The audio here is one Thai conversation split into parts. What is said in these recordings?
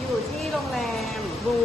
อยู่ที่โรงแรมบู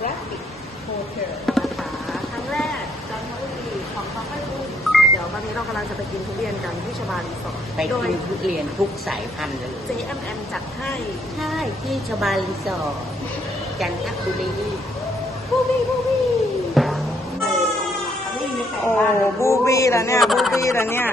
แรปปิดโฮเทลนะคะครั้งแรกจันทบุรีของเขาไม่รู้เดี๋ยววันนี้เรากำลังจะไปกินทุเรียนกันที่ชบารีสอร์ทไปโดยกินทุเรียนทุกสายพันธุ์เลย JMM จัดให้ใช่ที่ชบารีสอร์ทจันทบุรีบูบีบูบี โอ้บูบี้แล้วเนี่ยบูบี้แล้วเนี่ย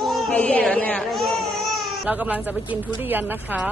บูบี้แล้วเนี่ย เรากำลังจะไปกินทุเรียนนะคะ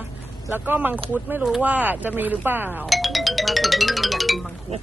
แล้วก็มังคุดไม่รู้ว่าจะมีหรือเปล่า มาสวนทุเรียนอยากกินมังคุด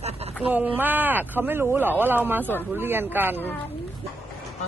งงมากเขาไม่รู้เหรอว่าเรามาสวนทุเรียนกัน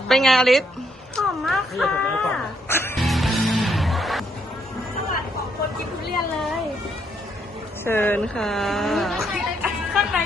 เป็นไงอลิสหอมมากค่ะสวัสดีของคนกินทุเรียนเลย เชิญค่ะข้างใน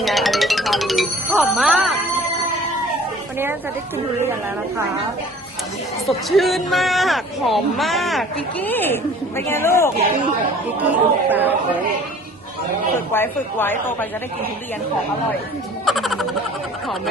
เป็นไงอลิสพาลีหอมมาก วันนี้จะได้กินทุเรียนแล้วนะคะ สดชื่นมาก หอมมากกิกกี้เป็นไงลูกกิกกี้กิกกี้ฝึกไว้ฝึกไว้โตไปจะได้กินทุเรียนของอร่อย หอมไหม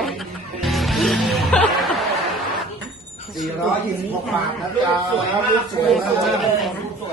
426บาทนะจ๊ะสว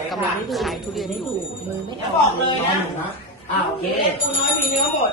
ยๆกำลังขายทุเรียนอยู่บอกเลยนะอ้าวโอเคคุณน้อยมีเนื้อหมด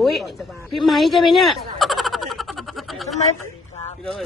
อุ้ยพี่ไม้ใช่ไหมเนี่ยทำไม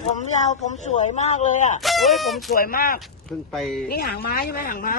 ผมยาวผมสวยมากเลยอะเฮ้ยผมสวยมาก เพิ่งไป นี่หางม้าใช่ไหมหางม้า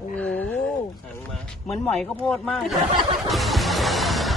โอ้โหเหมือนหมอยข้าวโพดมากเลย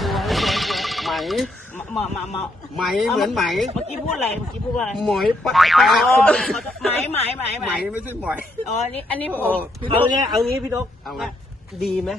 สวยสวยสวยไหมมามามามาไหมเหมือนไหม เมื่อกี้พูดอะไร เมื่อกี้พูดว่าอะไร หมอยปะอ๋อไหมไหมไหมไหไหมมไม่ใช่หมอย อ๋อ นี่ อันนี้ผโอ้มพี่เอาตุ๊กเนี้ยเอางี้พี่ดกเอาไงดีไหม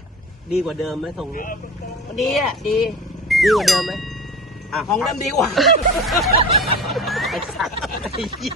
ดีกว่าเดิมไหมทรงนี้ดีอะดีดีกว่าเดิมไหมของเดิมดีกว่าไอ้สัตว์ไอ้เหี้ย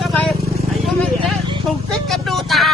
ทำไมทำไมส่งติ๊กกันดูตา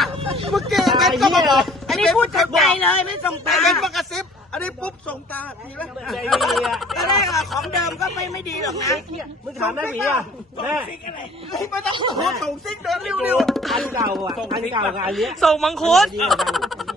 เมื่อกี้เบนก็มาบอกอันนี้พูดจากใจเลยไม่ส่งแต่ตาเบนมากระซิบอันนี้ปุ๊บส่งตาดีไหมใจดีอะก็ได้ค่ะของเดิมก็ไม่ไม่ดีหรอกนะมึงถามแม่หมีอะแม่ไม่ต้องโทรส่งติ๊กเดินเร็วอันเก่าอะอันเก่ากับอันเนี้ยส่งมังคุดดีกว่ากันๆ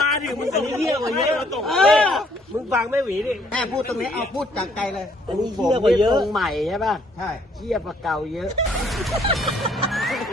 มาดิมึงอันนี้เหี้ยกว่าเยอะเออมึงฟังแม่หวีดิแม่พูดตรงนี้เอาพูดจากใจเลยอันนี้เหี้ยกว่าเยอะทรงใหม่ใช่ป่ะใช่เหี้ยกว่าเก่าเยอะ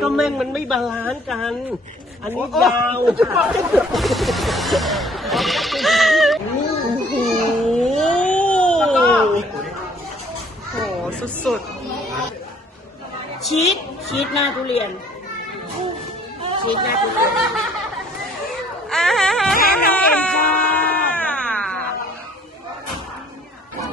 ก็แม่งมันไม่บาลานซ์กัน อันนี้ยาวโอ้โหโหสุดชีสชีสหน้าทุเรียนชีสหน้าทุเรียน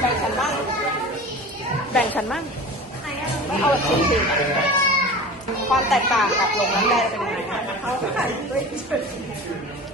แบ่งฉันบ้าง แบ่งฉันบ้างเอาแบบจริงๆความแตกต่างกับหลงน้ำแร่เป็นยังไง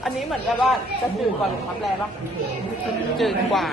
อันนี้เหมือนกับว่าจะจืดกว่าหลงน้ำแร่ปะจืดกว่า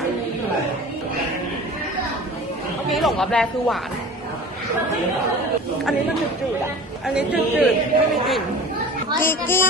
เมื่อกี้หลงรับแรคือหวาน อันนี้มันจืดๆอะ อันนี้จืดๆไม่มีกลิ่นกิกกี้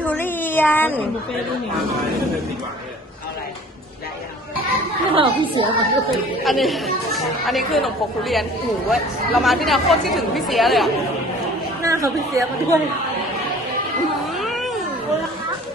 ทุเรียนอันนี้ อันนี้คือขนมครกทุเรียนหมูเว้ยเรามาที่นาโคตรที่ถึงพี่เสียเลยอะ หน้าเขาพี่เสียมาด้วย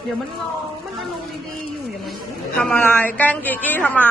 เดี๋ยวมันรอมันอารมณ์ดีๆอยู่อย่างมันทำอะไร แกล้งกิกกี้ทำไม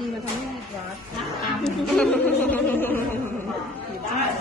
ดีๆมันทำให้มีรัก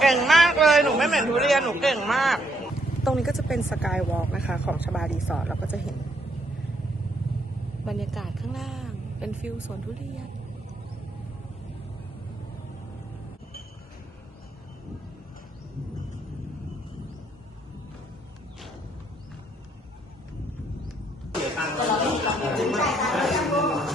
เก่งมากเลย หนูไม่เหม็นทุเรียน หนูเก่งมาก ตรงนี้ก็จะเป็นสกายวอล์กนะคะ ของชบารีสอร์ทเราก็จะเห็น บรรยากาศข้างล่าง เป็นฟิลสวนทุเรียน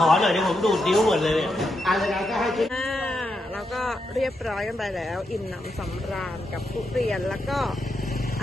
ขอหน่อยเดี๋ยวผมดูดนิ้วหมดเลยอ่าแล้วก็เรียบร้อยกันไปแล้ว อิ่มหนำสำราญกับทุเรียนแล้วก็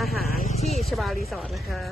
อาหารที่ชบารีสอร์ทนะคะ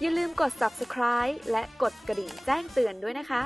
อย่าลืมกด subscribe และกดกระดิ่งแจ้งเตือนด้วยนะคะ